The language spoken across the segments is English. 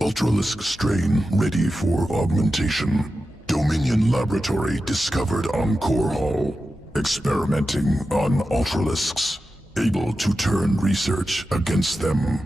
Ultralisk strain ready for augmentation. Dominion laboratory discovered on Core Hall. Experimenting on Ultralisks. Able to turn research against them.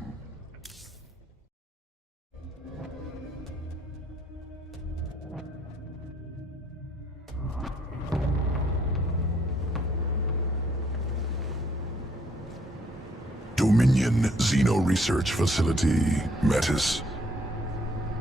Dominion Xeno Research Facility, Metis.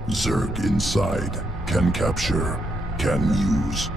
Zerg inside. Can capture. Can use.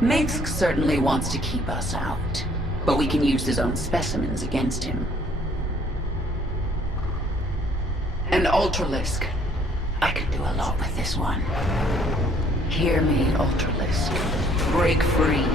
Mengsk certainly wants to keep us out, but we can use his own specimens against him. An Ultralisk. I can do a lot with this one. Hear me, Ultralisk. Break free.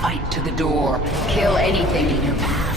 Fight to the door. Kill anything in your path.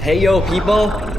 Hey yo people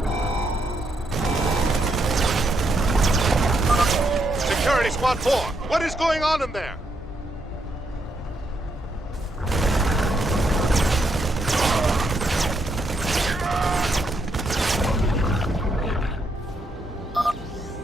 Squad 4, what is going on in there?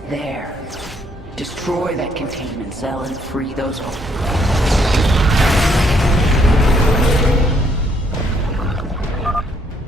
There. Destroy that containment cell and free those Ultralisks.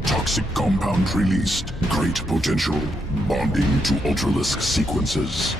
Toxic compound released. Great potential. Bonding to Ultralisk sequences.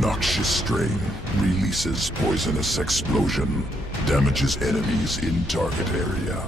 Noxious strain releases poisonous explosion. Damages enemies in target area.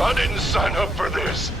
I didn't sign up for this.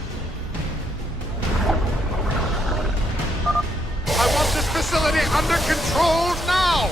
I want this facility under control now!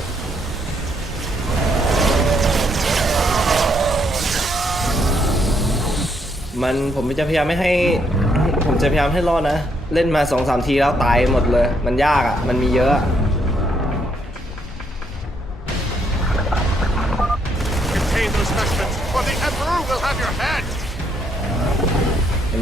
มันผมจะพยายามไม่ให้ ผมจะพยายามให้รอดนะ เล่นมาสองสามทีแล้วตายหมดเลย มันยากอะ มันมีเยอะ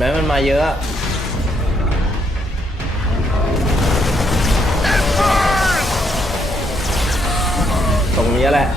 ไหมมันมาเยอะ Emperor! ตรงนี้แหละ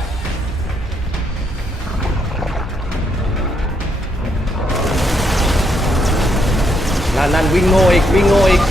นั่นนั่นวิ่งโง่อีกวิ่งโง่อีก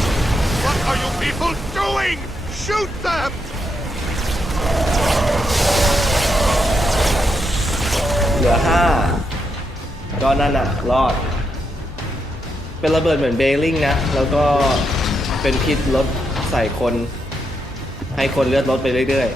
What are you people doing? Shoot them! เหลือห้าก็นั่นน่ะ รอด เป็นระเบิดเหมือนเบลลิงนะ แล้วก็เป็นพิษลดใส่คน ให้คนเลือดลดไปเรื่อย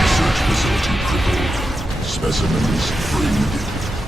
Research facility crippled. Specimens freed.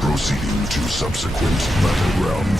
Proceeding to subsequent battleground.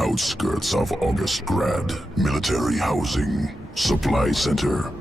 Outskirts of August Grad. Military housing. Supply center.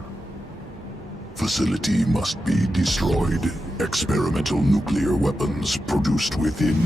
Facility must be destroyed. Experimental nuclear weapons produced within.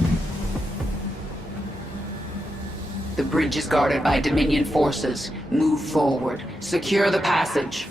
The bridge is guarded by Dominion forces. Move forward. Secure the passage.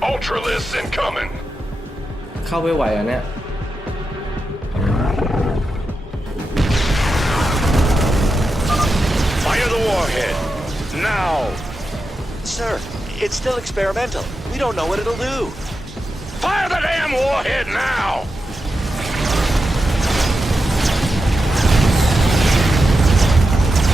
Ultralisk incoming! ๆ เข้าไม่ไหวอ่ะเนี่ย warhead! Now! Sir, it's still experimental. We don't know what it'll do. Fire the damn warhead now!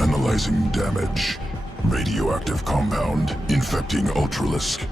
Analyzing damage. Radioactive compound infecting Ultralisk.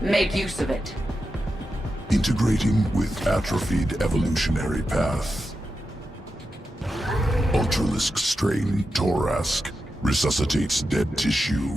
Make use of it. Integrating with atrophied evolutionary path. Ultralisk strain Torask resuscitates dead tissue,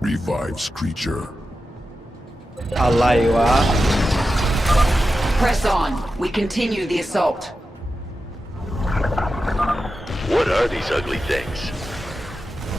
revives creature. อะไรวะ Press on. We continue the assault. What are these ugly things?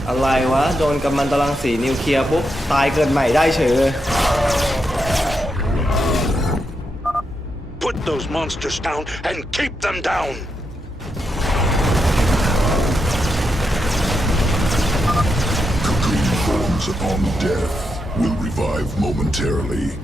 อะไรวะ โดนกำมันตรังสีนิวเคลียร์ปุ๊บ ตายเกิดใหม่ได้เฉยเลย Put those monsters down and keep them down! hangs upon death will revive momentarily.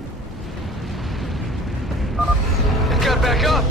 It got back up!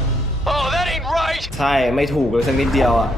Oh, that ain't right! ใช่ ไม่ถูกเลยสักนิดเดียวอ่ะ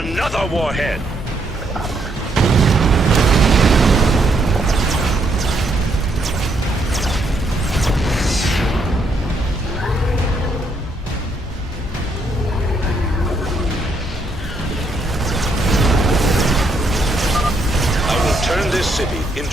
Another warhead!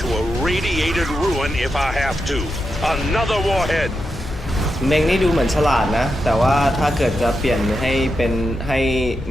City into a radiated ruin if I have to. Another warhead! เมงนี่ดูเหมือนฉลาดนะ แต่ว่าถ้าเกิดจะเปลี่ยนให้เป็นให้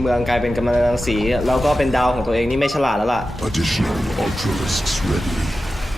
เมืองกลายเป็นกำมะถันรังสีแล้วก็เป็นดาวของตัวเองนี่ไม่ฉลาดแล้วล่ะ Additional Ultralisks ready.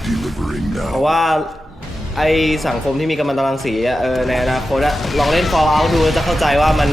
Delivering เพ now. ราะว่าไอสังคมที่มีกัมมันตรังสีอะเออในอนาคตอะลองเล่น Fallout ดูจะเข้าใจว่ามัน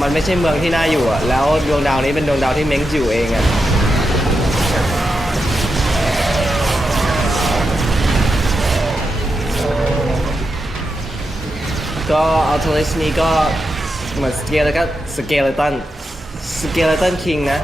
มันไม่ใช่เมืองที่น่าอยู่อะแล้วดวงดาวนี้เป็นดวงดาวที่เม้งอยู่เองอะ ก็อัลเทอร์ลิสนี้ก็เหมือนสเกลแล้วก็สเกลเลตันสเกลเลตันคิงนะ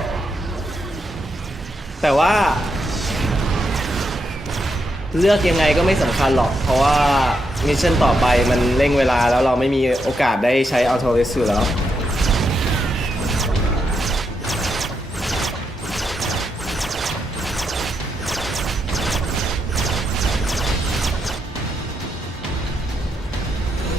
แต่ว่า เลือกยังไงก็ไม่สำคัญหรอก เพราะว่ามิชชั่นต่อไปมันเร่งเวลาแล้วเราไม่มีโอกาสได้ใช้อัลโทริสอยู่แล้ว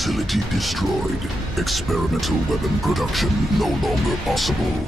Facility destroyed. Experimental weapon production no longer possible.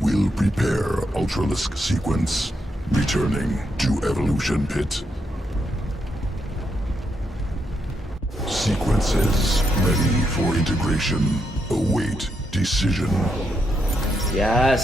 We'll prepare Ultralisk sequence. Returning to Evolution Pit. Sequences ready for integration. Await decision. yes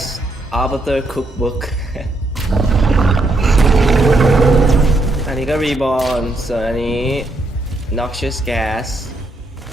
Arbiter Cookbook อันนี้ก็ Reborn ส่วนอันนี้ Noxious Gas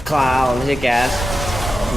Cloud ไม่ใช่ Gas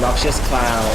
Noxious Cloud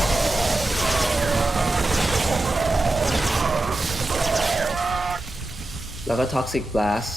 แล้วก็ Toxic Blast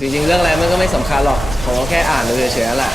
จริงๆ เรื่องอะไรมันก็ไม่สำคัญหรอก ผมก็แค่อ่านดูเฉยๆแหละ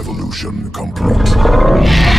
Evolution complete.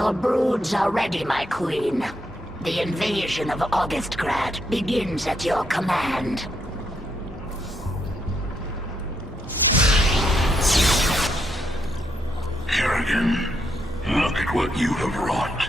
Your broods are ready, my queen. The invasion of Augustgrad begins at your command. Kerrigan, look at what you have wrought.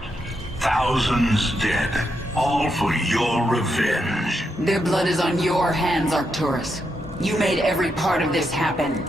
Thousands dead, all for your revenge. Their blood is on your hands, Arcturus. You made every part of this happen.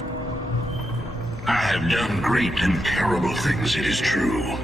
I have done great and terrible things, it is true.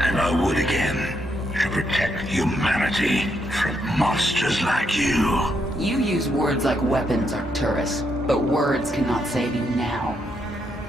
And I would again, to protect humanity from monsters like you. You use words like weapons, Arcturus, but words cannot save you now.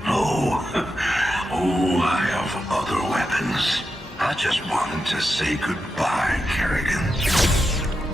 Oh, oh, I have other weapons. I just wanted to say goodbye, Kerrigan.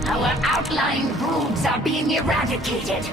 Our outlying broods are being eradicated.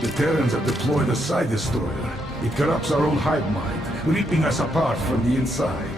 The Terrans have deployed a Psi Destroyer. It corrupts our own hive mind, ripping us apart from the inside.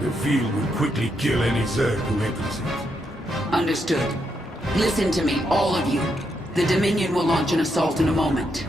The field will quickly kill any Zerg who enters it. Understood. Listen to me, all of you. The Dominion will launch an assault in a moment.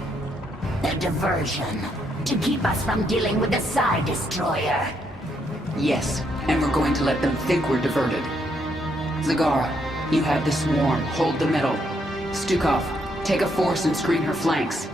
A diversion. To keep us from dealing with the Psi Destroyer. Yes, and we're going to let them think we're diverted. Zagara, you have the swarm. Hold the middle. Stukov, take a force and screen her flanks.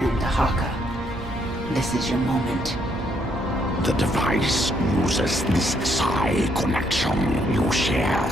And Dahaka, this is your moment. The device uses this psi connection you share.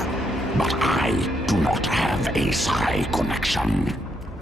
But I do not have a psi connection.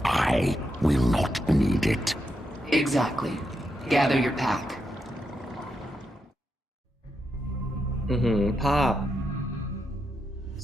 I will not need it. Exactly. Gather your pack. อือหือ ภาพ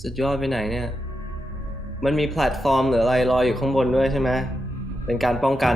สุดยอดไปไหนเนี่ย มันมีแพลตฟอร์มหรืออะไรลอยอยู่ข้างบนด้วยใช่ไหม เป็นการป้องกัน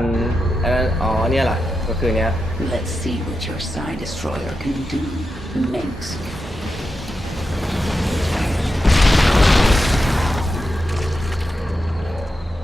อันนั้นอ๋อเนี่ยแหละ ก็คือเนี้ย Let's see what your Psi Destroyer can do, Minx.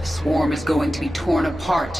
The swarm is going to be torn apart.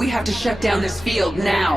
We have to shut down this field now.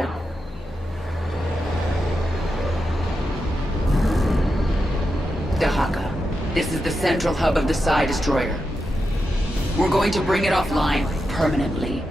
Dahaka, this is the central hub of the Psi Destroyer. We're going to bring it offline permanently.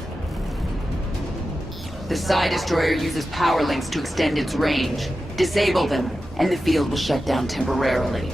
The Psy Destroyer uses power links to extend its range. Disable them, and the field will shut down temporarily.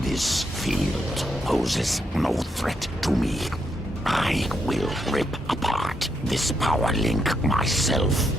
This field poses no threat to me. I will rip apart this power link myself.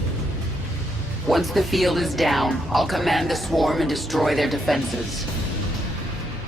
Once the field is down, I'll command the swarm and destroy their defenses.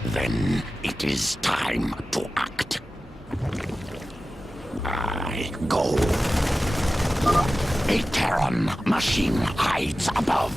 Then it is time to act. I go. A Terran machine hides above.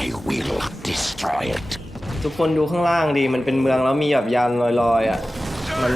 I will destroy it. ทุกคนดูข้างล่างดีมันเป็นเมืองแล้วมีแบบยานลอยๆอะ มัน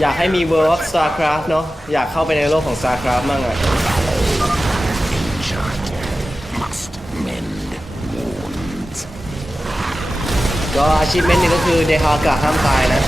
อยากให้มี World of StarCraft เนาะอยากเข้าไปในโลกของ StarCraft มั่งอะ Injured. Must mend wounds. ก็อาชีพเมนนี่ก็คือเดฮากะห้ามตายนะ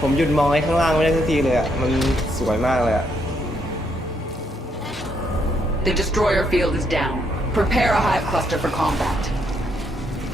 ผมหยุดมองไอ้ข้างล่างไม่ได้สักทีเลยอะ มันสวยมากเลยอะ The destroyer field is down. Prepare a hive cluster for combat.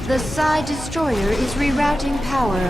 The Psy Destroyer is rerouting power.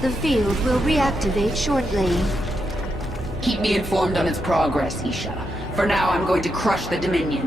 The field will reactivate shortly. Keep me informed on its progress, Isha. For now, I'm going to crush the Dominion.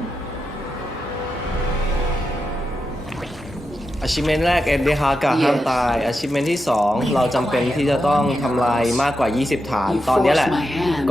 อาชิเมนแรกเอ็นเดฮากะห้ามตายอาชิเมนที่ 2 เราจำเป็นที่จะต้องทำลายมากกว่า 20 ฐานตอนเนี้ยแหละ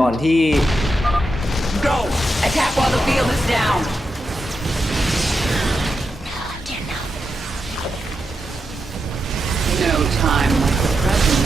ก่อนที่ Go! Attack while the field is down! No time like the present.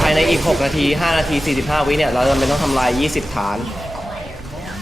ภายในอีก 6 นาที 5 นาที 45 วิเนี่ย เราจำเป็นต้องทำลาย 20 ฐาน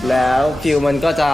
แล้วฟิลมันก็จะ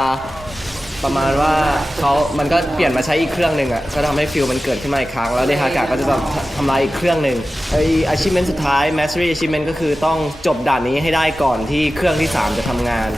ประมาณว่าเขามันก็เปลี่ยนมาใช้อีกเครื่องหนึ่งอะก็ทำให้ฟิลมันเกิดขึ้นมาอีกครั้ง แล้วเดฮากะก็จะทำทำลายอีกเครื่องหนึ่งไออาชิเมนสุดท้าย Mastery Achievement ก็คือต้องจบด่านนี้ให้ได้ก่อนที่เครื่องที่ 3 จะทำงาน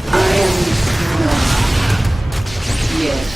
Yes.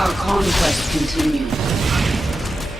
Our conquest continues.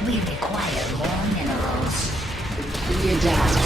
We require more minerals. We adapt.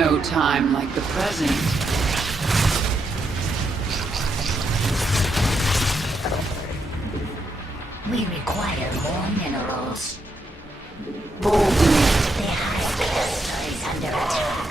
No time like the present. We require more minerals. Boldness. The hive cluster is under attack.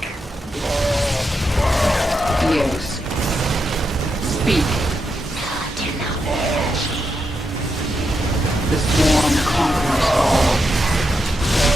Yes. Speak. Not enough energy. The swarm conquers all.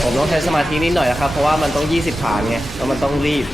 ผมต้องใช้สมาธินิดหน่อยนะครับ เพราะว่ามันต้อง 20ฐานไง แล้วมันต้องรีบ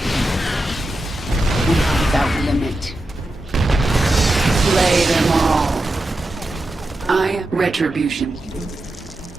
Without limit. Slay them all. I am retribution.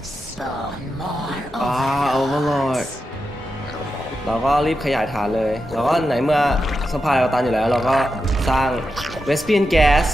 Spawn more อ่าโอเวอร์โหลดเราก็รีบขยายฐานเลย เราก็ไหนเมื่อสปายเราตันอยู่แล้ว เราก็สร้างเวสเปียนแก๊ส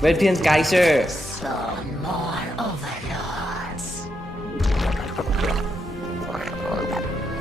เวสเปียนไกเซอร์ Spawn more overlords.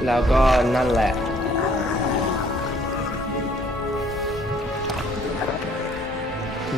แล้วก็นั่นแหละ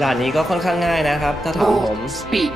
ด่านนี้ก็ค่อนข้างง่ายนะครับ ถ้าถามผม Bold. Speak.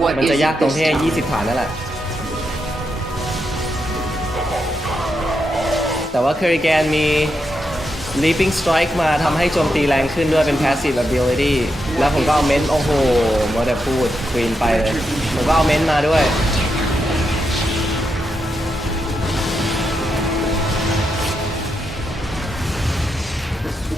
What มัน is จะยาก it ตรง this ที่ time? 20 ฐานนั่นแหละ แต่ว่าเคอริแกนมี Leaping Strike มาทำให้โจมตีแรงขึ้นด้วยเป็น Passive Ability แล้วผมก็เอาเม้นโอ้โหมัวแต่พูดควีนไปเลยผมก็เอาเม้นมาด้วย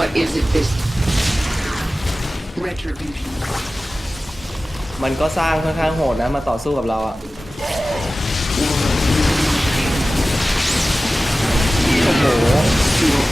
What is it this Retribution. มันก็สร้างค่อนข้างโหดนะ มาต่อสู้กับเราอะโอ้โห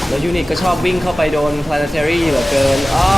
แล้วยูนิตก็ชอบวิ่งเข้าไปโดน planetary เหลือเกินอ้อ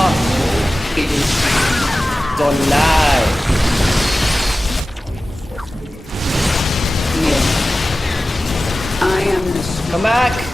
It is จนได้ yes. I am the come back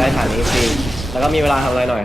ได้ฐานนี้จริงแล้วก็มีเวลาทำอะไรหน่อย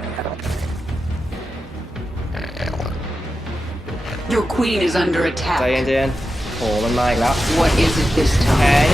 Your queen is under ใจ attack. เย็นใจเย็นโห มันมาอีกแล้ว What is it this แท time? ง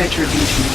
Retribution.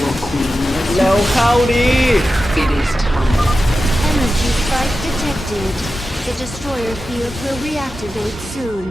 Your queen. แล้วเข้าดี It is time. An Energy spike detected. The destroyer field will reactivate soon.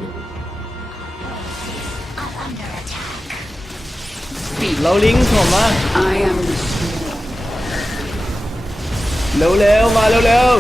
เราลิงก์ผมมา I am the swarm. เร็วๆมาเร็ว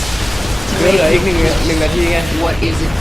ๆเหลือเหลืออีกหนึ่งหนึ่งนาทีไง What is it?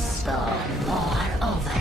Spawn more over.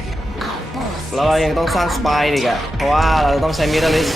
Our boss แล้วเรายังต้องสร้างสปายอีกอะเพราะว่าเราต้องใช้มิดลิส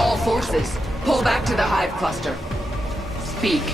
All forces, pull back to the hive cluster. Speak.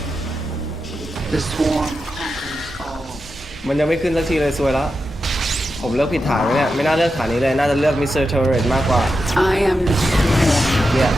The swarm conquers all. มันยังไม่ขึ้นสักทีเลยซวยแล้ว ผมเลือกผิดฐานไหมเนี่ย ไม่น่าเลือกฐานนี้เลย น่าจะเลือกมิสเตอร์เทอร์เรตมากกว่า I am the swarm. เนี่ย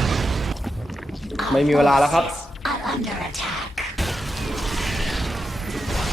ไม่มีเวลาแล้วครับ are under attack.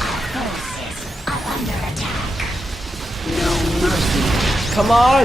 Our forces are under attack. No mercy. Come on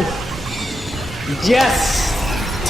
yes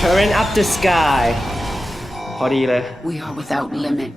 turn up the sky พอดีเลย We are without limit.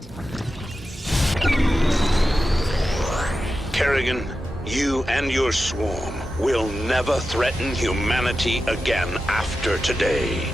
Kerrigan, you and your swarm will never threaten humanity again after today.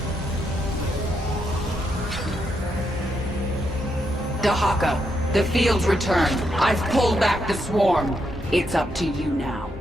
Dahaka, the fields return. I've pulled back the swarm. It's up to you now.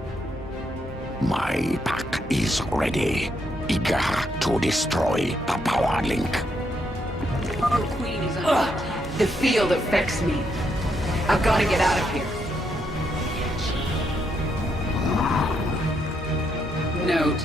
My pack is ready, eager to destroy the power link. Your queen is under attack. The field affects me. I've got to get out of here. Note.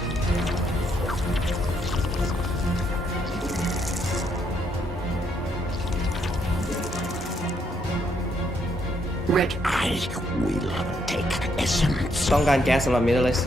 Ret- I will take essence. ต้องการแก๊สสำหรับมิดลิส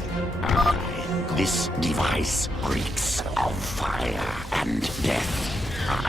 This device reeks of fire and death.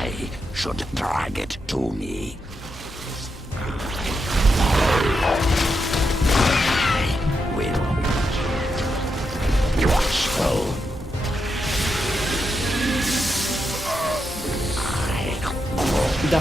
I should drag it to me. I ด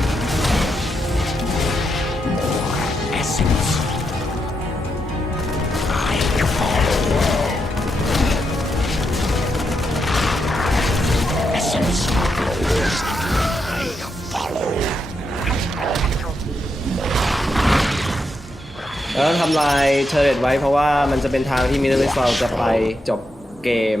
ทำลายเทอร์เรตไว้เพราะว่ามันจะเป็นทางที่มิดลิสเราจะไปจบเกม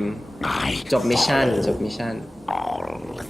I จบมิชชั่น follow. จบมิชชั่น All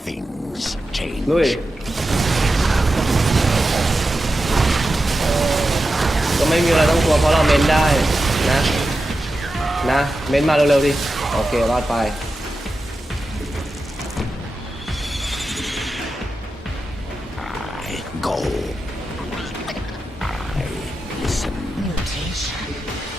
things change. ลุยก็ไม่มีอะไรต้องกลัวเพราะเราเม้นได้นะ นะ เม้นมาเร็วๆดิโอเครอดไป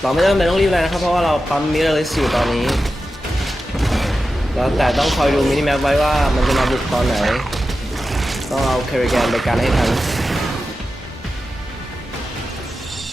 เราไม่จำเป็นต้องรีบอะไรนะครับ เพราะว่าเราปั๊มมิเรลิสอยู่ตอนนี้ แล้วแต่ต้องคอยดูมินิแมปไว้ว่ามันจะมาบุกตอนไหน ต้องเอาเคริแกนไปกันให้ทัน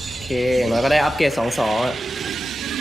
โอเคอย่างน้อยก็ได้อัปเกรด2 2อะ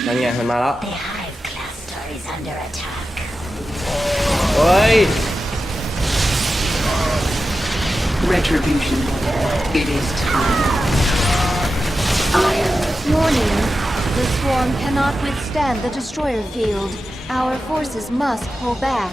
นั่นไงมันมาแล้ว The hive cluster is under attack. เฮ้ย Retribution. It is time. I am Warning. The swarm cannot withstand the destroyer field. Our forces must pull back.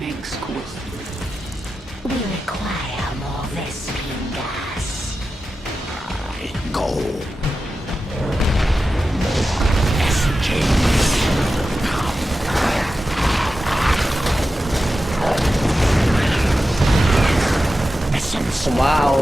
makes course. We require more Vespine gas. I go. Change. Essence ผมว่าเอา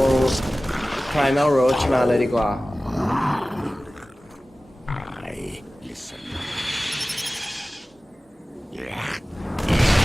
Primal Roach มาเลยดีกว่า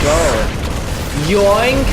go yoink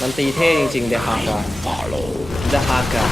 มันตีเท่จริงๆเดฮากา Follow. เดฮากา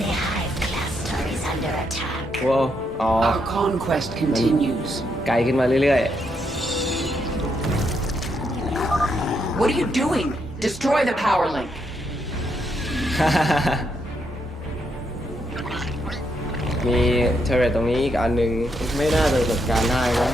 The hive cluster is under attack. ว้าวอ๋อ Our conquest continues. ไกลขึ้นมาเรื่อย What are you doing? Destroy the power link. มีเทเรตตรงนี้อีกอันหนึ่งไม่น่าจะจัดการได้นะ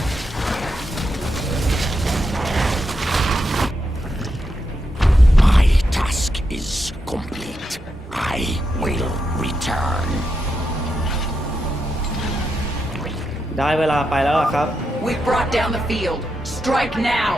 ได้เวลาไปแล้วล่ะครับ We brought down the field. Strike now.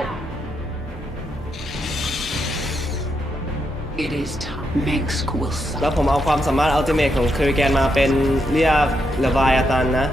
It is time. Minsk will แล้ suffer. วผมเอาความสามารถอัลติเมทของเคอริแกนมาเป็นเรียกเลวายาตันนะ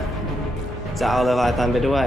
จะเอาเลวายาตันไปด้วย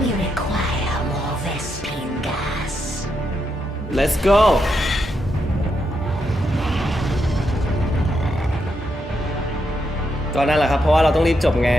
We require more Vespine gas. let's go ก็นั่นแหละครับ เพราะว่าเราต้องรีบจบไง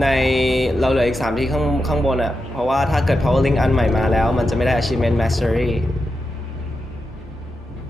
ในเราเหลืออีก 3 ที่ข้างข้างบนอะ่ะ เพราะว่าถ้าเกิด power link อันใหม่มาแล้ว มันจะไม่ได้ achievement mastery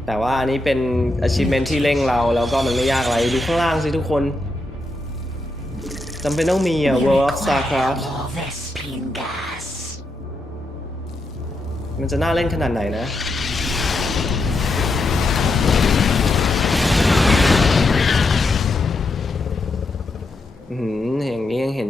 แต่ว่าอันนี้เป็น achievement ที่เร่งเรา แล้วก็มันไม่ยากอะไร ดูข้างล่างสิทุกคนจำเป็นต้องมีอะ world of Starcraft มันจะน่าเล่นขนาดไหนนะ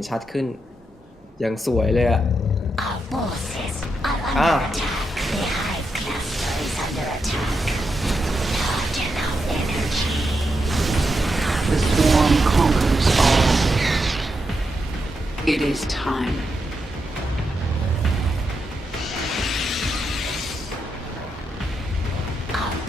ชัดขึ้น อย่างสวยเลยอะ Our forces are under Ah. attack. The hive cluster is under attack. Not enough energy. The swarm conquers all. It is time.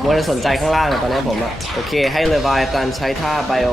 มัวแต่สนใจข้างล่างเนี่ยตอนนี้ผมอะโอเคให้เลวายตันใช้ท่าไบโอ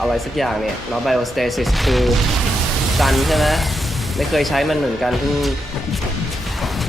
อะไรสักอย่างเนี่ยแล้วไบโอสเตซิสคือ กันใช่ไหมไม่เคยใช้มันเหมือนกันเพิ่ง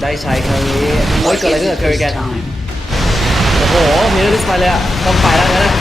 ได้ใช้ครั้งนี้โอ้ย What เกิดอะไร is ขึ้น it กับเคอริ this แกน time? โอ้โหมีเรื่องลิสไปเลยอะต้องไปแล้วงั้นนะ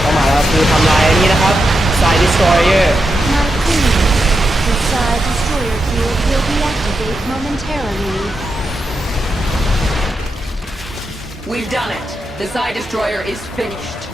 เป้าหมายเราคือทำลายอันนี้นะครับ Side Destroyer My queen, the Psy Destroyer field will reactivate momentarily. We've done it. The Psy Destroyer is finished.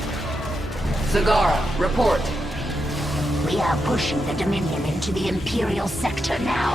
Zagara, report. We are pushing the Dominion into the Imperial sector now.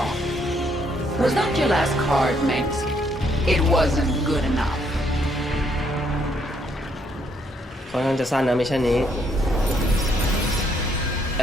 Was that your last card, Minsk? It wasn't good enough. ค่อนข้างจะสั้นนะมิชชั่นนี้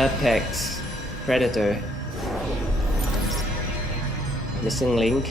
Apex Predator Missing Link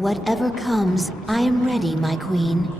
Whatever comes, I am ready, my queen.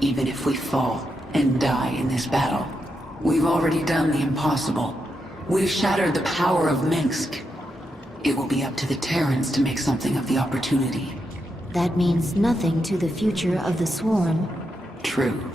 Even if we fall and die in this battle, we've already done the impossible. We've shattered the power of Minsk. It will be up to the Terrans to make something of the opportunity. That means nothing to the future of the swarm. True.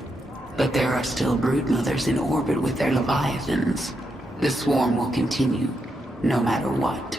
But there are still broodmothers in orbit with their leviathans. The swarm will continue, no matter what.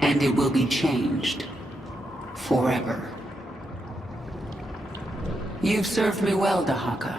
And it will be changed. Forever. You've served me well, Dahaka.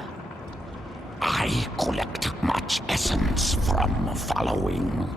I collect much essence from following.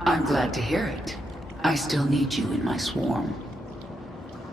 I'm glad to hear it. I still need you in my swarm.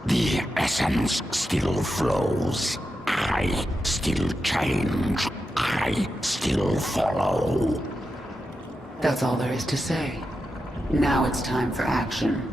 The essence still flows. I still change. I still follow. That's all there is to say. Now it's time for action.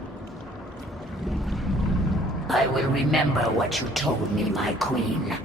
I will remember what you told me, my queen.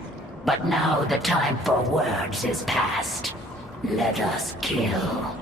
But now the time for words is past. Let us kill.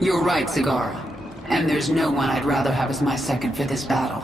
You're right, Zagara. And there's no one I'd rather have as my second for this battle.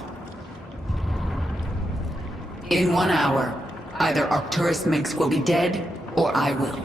In one hour, either Arcturus Minx will be dead, or I will.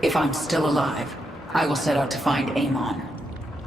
If I'm still alive, I will set out to find Amon.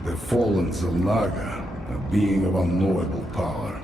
The fallen Zelnaga, a being of unknowable power.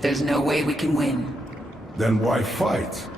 There's no way we can win, Then why fight?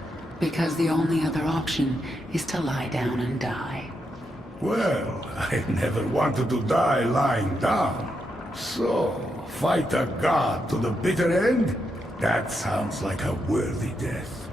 because the only other option is to lie down and die. Well, I never wanted to die lying down. So, fight a god to the bitter end? That sounds like a worthy death.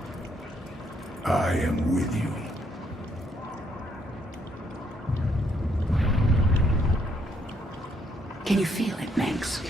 I am with you. Can you feel it, Minsk?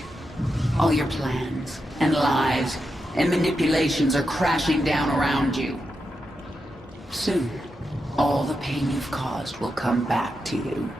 All your plans and lies and manipulations are crashing down around you. Soon, all the pain you've caused will come back to you.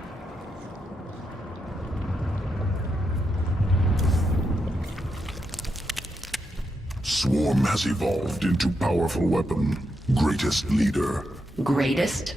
Swarm has evolved into powerful weapon. Greatest leader. Greatest?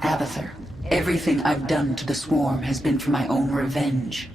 Abathur, everything I've done to the swarm has been for my own revenge.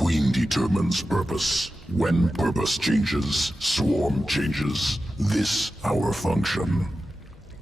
Queen determines purpose. When purpose changes, swarm changes. This our function.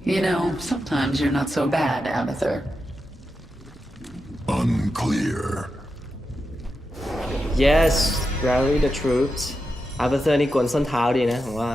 You know, sometimes you're not so bad, Abathur. Unclear. yes rally the troops อาร์เบอร์เซอร์นี่กวนส้นเท้าดีนะผมว่า